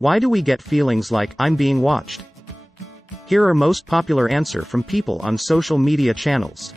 Why do we get feelings like, I'm being watched? Here are most popular answer from people on social media channels.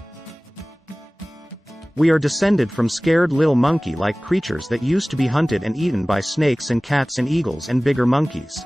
We are descended from scared little monkey-like creatures that used to be hunted and eaten by snakes and cats and eagles and bigger monkeys.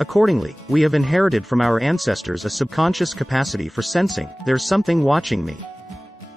Accordingly, we have inherited from our ancestors a subconscious capacity for sensing, there's something watching me.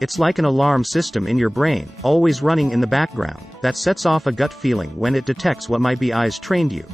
It's like an alarm system in your brain, always running in the background, that sets off a gut feeling when it detects what might be eyes trained you.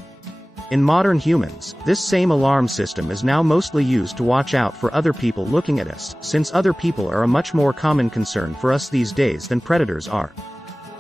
In modern humans, this same alarm system is now mostly used to watch out for other people looking at us, since other people are a much more common concern for us these days than predators are.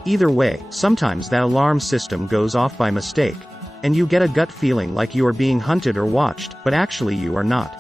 Either way, sometimes that alarm system goes off by mistake, and you get a gut feeling like you are being hunted or watched, but actually you are not.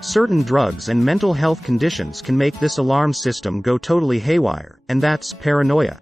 Certain drugs and mental health conditions can make this alarm system go totally haywire, and that's paranoia.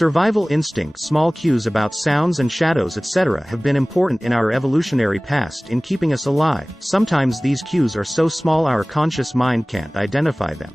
Survival instinct small cues about sounds and shadows etc. have been important in our evolutionary past in keeping us alive, sometimes these cues are so small our conscious mind can't identify them.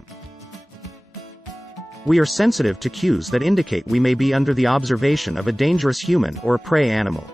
We are sensitive to cues that indicate we may be under the observation of a dangerous human or prey animal.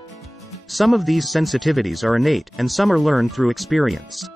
Some of these sensitivities are innate, and some are learned through experience.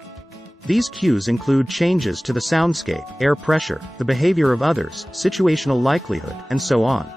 These cues include changes to the soundscape, air pressure, the behavior of others, situational likelihood, and so on.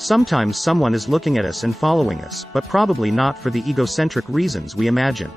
Sometimes someone is looking at us and following us, but probably not for the egocentric reasons we imagine.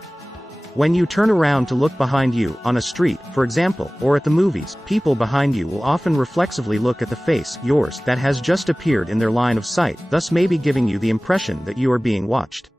When you turn around to look behind you, on a street, for example, or at the movies, people behind you will often reflexively look at the face, yours, that has just appeared in their line of sight, thus maybe giving you the impression that you are being watched.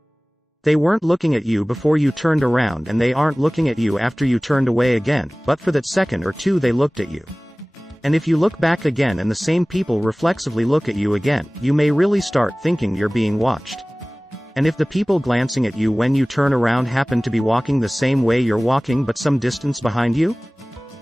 They weren't looking at you before you turned around and they aren't looking at you after you turned away again, but for that second or two they looked at you. And if you look back again and the same people reflexively look at you again, you may really start thinking you're being watched. And if the people glancing at you when you turn around happen to be walking the same way you're walking but some distance behind you?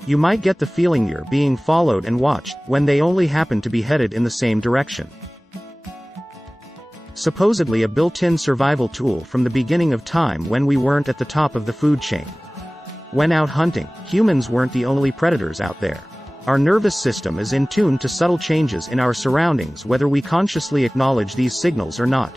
You might get the feeling you're being followed and watched, when they only happen to be headed in the same direction. Supposedly a built-in survival tool from the beginning of time when we weren't at the top of the food chain. When out hunting, humans weren't the only predators out there. Our nervous system is in tune to subtle changes in our surroundings whether we consciously acknowledge these signals or not.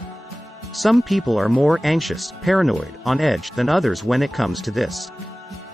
Some people are more anxious, paranoid, on edge than others when it comes to this.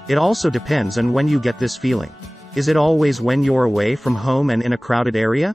It also depends on when you get this feeling. Is it always when you're away from home and in a crowded area?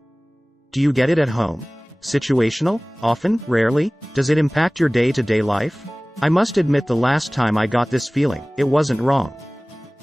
Do you get it at home? Situational? Often? Rarely? Does it impact your day-to-day life? I must admit the last time I got this feeling, it wasn't wrong.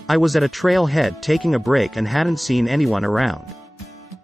I was at a trailhead taking a break and hadn't seen anyone around.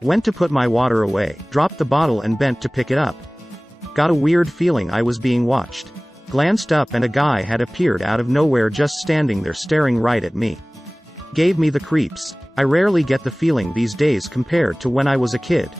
Went to put my water away, dropped the bottle and bent to pick it up. Got a weird feeling I was being watched. Glanced up and a guy had appeared out of nowhere just standing there staring right at me. Gave me the creeps. I rarely get the feeling these days compared to when I was a kid.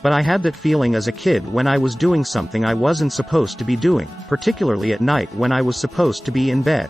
But I had that feeling as a kid when I was doing something I wasn't supposed to be doing, particularly at night when I was supposed to be in bed.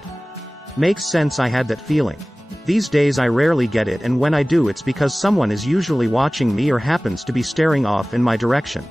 Makes sense I had that feeling. These days I rarely get it and when I do it's because someone is usually watching me or happens to be staring off in my direction.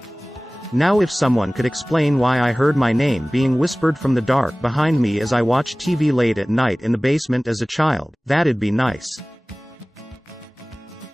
Now if someone could explain why I heard my name being whispered from the dark behind me as I watched TV late at night in the basement as a child, that'd be nice.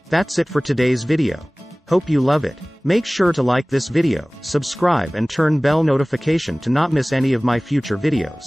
That's it for today's video. Hope you love it. Make sure to like this video, subscribe and turn bell notification to not miss any of my future videos.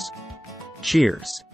Cheers.